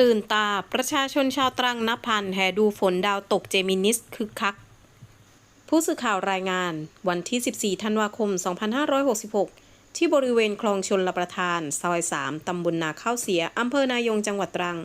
ตื่นตาประชาชนชาวตรังนับพันแห่ดูฝนดาวตกเจมินิสคึกคัก ผู้สื่อข่าวรายงานวันที่ 14 ธันวาคม 2566 ที่บริเวณคลองชนลประทาน ซอย 3 ตำบลนาข้าวเสีย อำเภอนายงจังหวัดตรัง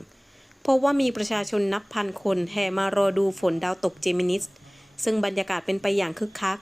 พบว่ามีประชาชนนับพันคนแห่มารอดูฝนดาวตกเจมินิส ซึ่งบรรยากาศเป็นไปอย่างคึกคัก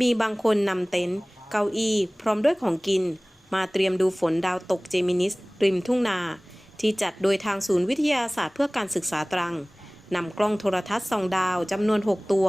มีบางคนนำเต็นท์เก้าอี้ พร้อมด้วยของกิน มาเตรียมดูฝนดาวตกเจมินิส ริมทุ่งนา ที่จัดโดยทางศูนย์วิทยาศาสตร์เพื่อการศึกษาตรังนำกล้องโทรทัศน์สองดาวจำนวน 6 ตัว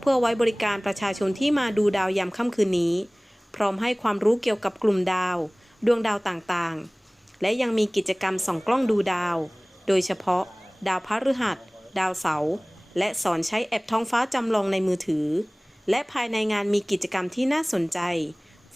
เพื่อไว้บริการประชาชนที่มาดูดาวยามค่ำคืนนี้ พร้อมให้ความรู้เกี่ยวกับกลุ่มดาว ดวงดาวต่างๆ และยังมีกิจกรรมส่องกล้องดูดาว โดยเฉพาะ ดาวพฤหัส ดาวเสาร์และสอนใช้แอปท้องฟ้าจำลองในมือถือ และภายในงานมีกิจกรรมที่น่าสนใจ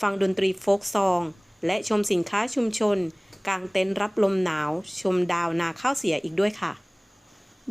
ฟังดนตรีโฟกซอง และชมสินค้าชุมชน กางเต็นท์รับลมหนาว ชมดาวนาข้าวเสียอีกด้วยค่ะ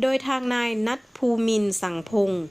โดยทางนายนัทภูมินสังพงศ์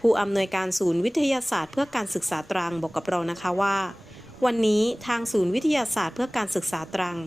ผู้อำนวยการศูนย์วิทยาศาสตร์เพื่อการศึกษาตรังบอกกับเรานะคะว่า วันนี้ทางศูนย์วิทยาศาสตร์เพื่อการศึกษาตรัง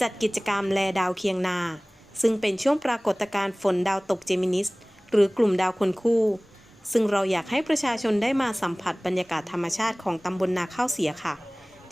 จัดกิจกรรมแลดาวเคียงนา ซึ่งเป็นช่วงปรากฏการณ์ฝนดาวตกเจมินิสหรือกลุ่มดาวคนคู่ ซึ่งเราอยากให้ประชาชนได้มาสัมผัสบรรยากาศธรรมชาติของตำบลนาข้าวเสียค่ะ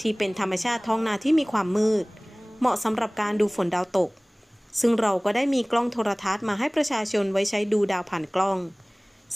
ที่เป็นธรรมชาติท้องนาที่มีความมืด เหมาะสำหรับการดูฝนดาวตก ซึ่งเราก็ได้มีกล้องโทรทัศน์มาให้ประชาชนไว้ใช้ดูดาวผ่านกล้อง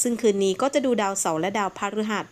ซึ่งคืนนี้ก็จะดูดาวเสาร์และดาวพฤหัส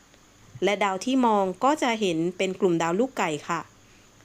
และดาวที่มองก็จะเห็นเป็นกลุ่มดาวลูกไก่ค่ะ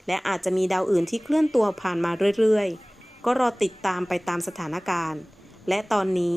และอาจจะมีดาวอื่นที่เคลื่อนตัวผ่านมาเรื่อยๆ ก็รอติดตามไปตามสถานการณ์ และตอนนี้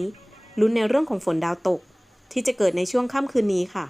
ลุ้นในเรื่องของฝนดาวตก ที่จะเกิดในช่วงค่ำคืนนี้ค่ะ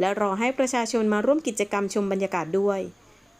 และรอให้ประชาชนมาร่วมกิจกรรมชมบรรยากาศด้วย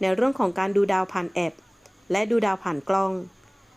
ในเรื่องของการดูดาวผ่านแอป และดูดาวผ่านกล้อง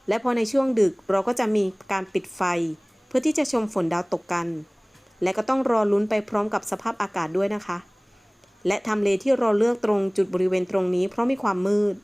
และพอในช่วงดึกเราก็จะมีการปิดไฟ เพื่อที่จะชมฝนดาวตกกัน และก็ต้องรอลุ้นไปพร้อมกับสภาพอากาศด้วยนะคะ และทำเลที่เราเลือกตรงจุดบริเวณตรงนี้เพราะมีความมืด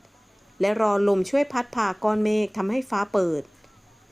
และรอลมช่วยพัดพาก้อนเมฆทำให้ฟ้าเปิด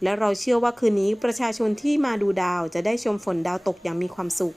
และเราเชื่อว่าคืนนี้ประชาชนที่มาดูดาวจะได้ชมฝนดาวตกอย่างมีความสุข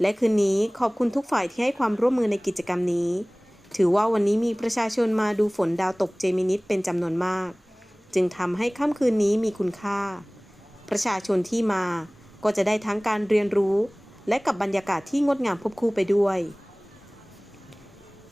และคืนนี้ขอบคุณทุกฝ่ายที่ให้ความร่วมมือในกิจกรรมนี้ ถือว่าวันนี้มีประชาชนมาดูฝนดาวตกเจมินิสเป็นจำนวนมาก จึงทำให้ค่ำคืนนี้มีคุณค่า ประชาชนที่มาก็จะได้ทั้งการเรียนรู้ และกับบรรยากาศที่งดงามควบคู่ไปด้วย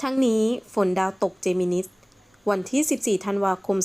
ทั้งนี้ฝนดาวตกเจมินิสวันที่ 14 ธันวาคม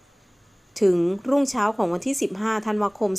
2566 ถึงรุ่งเช้าของวันที่ 15 ธันวาคม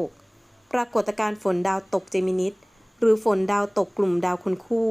2566 ปรากฏการณ์ฝนดาวตกเจมินิสหรือฝนดาวตกกลุ่มดาวคนคู่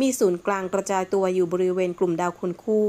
มีศูนย์กลางกระจายตัวอยู่บริเวณกลุ่มดาวคนคู่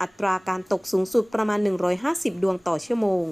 อัตราการตกสูงสุดประมาณ 150 ดวงต่อชั่วโมง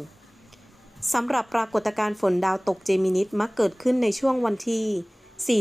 สำหรับปรากฏการณ์ฝนดาวตกเจมินิสมักเกิดขึ้นในช่วงวันที่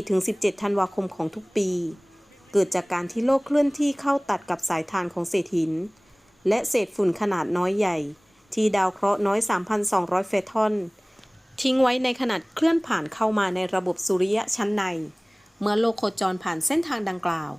4-17 ธันวาคมของทุกปี เกิดจากการที่โลกเคลื่อนที่เข้าตัดกับสายทานของเศษหิน และเศษฝุ่นขนาดน้อยใหญ่ ที่ดาวเคราะห์น้อย 3,200 เฟทอน ทิ้งไว้ในขนาดเคลื่อนผ่านเข้ามาในระบบสุริยะชั้นใน เมื่อโลกโคจรผ่านเส้นทางดังกล่าว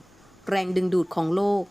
แรงดึงดูดของโลก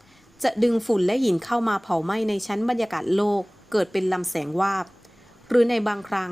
จะดึงฝุ่นและหินเข้ามาเผาไหม้ในชั้นบรรยากาศโลก เกิดเป็นลำแสงวาบ หรือในบางครั้ง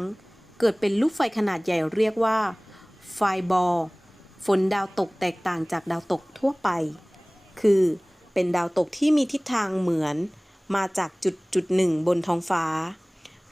เกิดเป็นลูกไฟขนาดใหญ่เรียกว่า ไฟบอลฝนดาวตกแตกต่างจากดาวตกทั่วไป คือเป็นดาวตกที่มีทิศทางเหมือน มาจากจุดจุดหนึ่งบนท้องฟ้า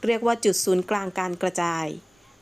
เรียกว่าจุดศูนย์กลางการกระจาย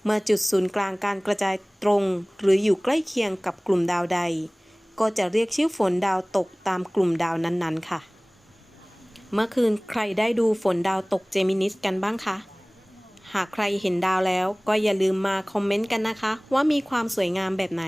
มื่อจุดศูนย์กลางการกระจายตรง หรืออยู่ใกล้เคียงกับกลุ่มดาวใด ก็จะเรียกชื่อฝนดาวตกตามกลุ่มดาวนั้นๆ ค่ะ เมื่อคืนใครได้ดูฝนดาวตกเจมินิสกันบ้างคะ หากใครเห็นดาวแล้วก็อย่าลืมมาคอมเมนต์กันนะคะ ว่ามีความสวยงามแบบไหน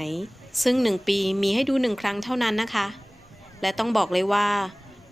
ซึ่งหนึ่งปีมีให้ดูหนึ่งครั้งเท่านั้นนะคะ และต้องบอกเลยว่า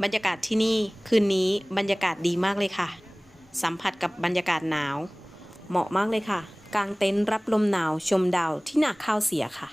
บรรยากาศที่นี่คืนนี้บรรยากาศดีมากเลยค่ะ สัมผัสกับบรรยากาศหนาว เหมาะมากเลยค่ะ กางเต็นท์รับลมหนาวชมดาวที่นาข้าวเสียค่ะ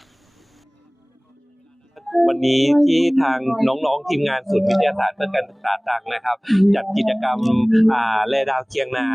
วันนี้ที่ทางน้องๆทีมงานศูนย์วิทยาศาสตร์เพื่อการศึกษาตรังนะครับ จัดกิจกรรมอ่าแลดาวเคียงนา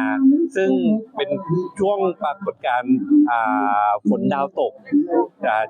ซึ่งเป็นช่วงปรากฏการณ์อ่าฝนดาวตก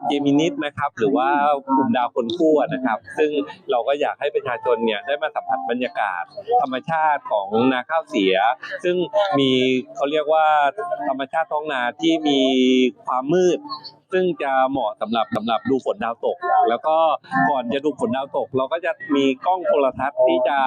เจมินิสนะครับ หรือว่ากลุ่มดาวคนคู่นะครับ ซึ่งเราก็อยากให้ประชาชนเนี่ยได้มาสัมผัสบรรยากาศ ธรรมชาติของนาข้าวเสีย ซึ่งมีเขาเรียกว่าธรรมชาติท้องนาที่มีความมืด ซึ่งจะเหมาะสำหรับสำหรับดูฝนดาวตก แล้วก็ก่อนจะดูฝนดาวตก เราก็จะมีกล้องโทรทัศน์ที่จะ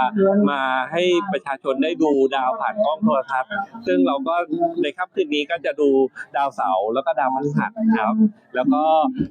มาให้ประชาชนได้ดูดาวผ่านกล้องโทรทัศน์ ซึ่งเราก็ในค่ำคืนนี้ก็จะดูดาวเสาร์แล้วก็ดาวพฤหัสครับ แล้วก็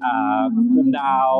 อ่ากลุ่มดาว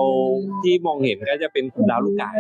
ที่มองเห็นก็จะเป็นกลุ่มดาวลูกไก่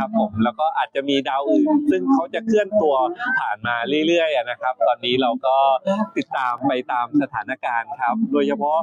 ครับผมแล้วก็อาจจะมีดาวอื่น ซึ่งเขาจะเคลื่อนตัวผ่านมาเรื่อยๆนะครับ ตอนนี้เราก็ติดตามไปตามสถานการณ์ครับ โดยเฉพาะ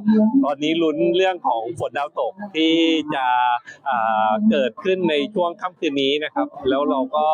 ตอนนี้ลุ้นเรื่องของฝนดาวตกที่จะเกิดขึ้นในช่วงค่ำคืนนี้นะครับ แล้วเราก็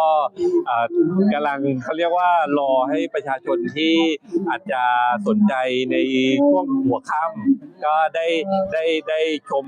กำลังเขาเรียกว่ารอให้ประชาชนที่อาจจะสนใจในช่วงหัวค่ำก็ได้ได้ได้ชม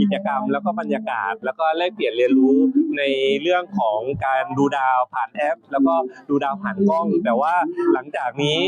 กิจกรรมแล้วก็บรรยากาศ แล้วก็แลกเปลี่ยนเรียนรู้ในเรื่องของการดูดาวผ่านแอป แล้วก็ดูดาวผ่านกล้อง แต่ว่าหลังจากนี้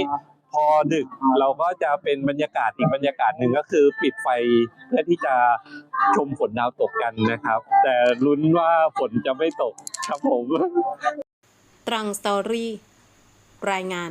พอดึกเราก็จะเป็นบรรยากาศอีกบรรยากาศหนึ่งก็คือปิดไฟเพื่อที่จะชมฝนดาวตกกันนะครับ แต่ลุ้นว่าฝนจะไม่ตกครับผม ตรังสตอรี่ รายงาน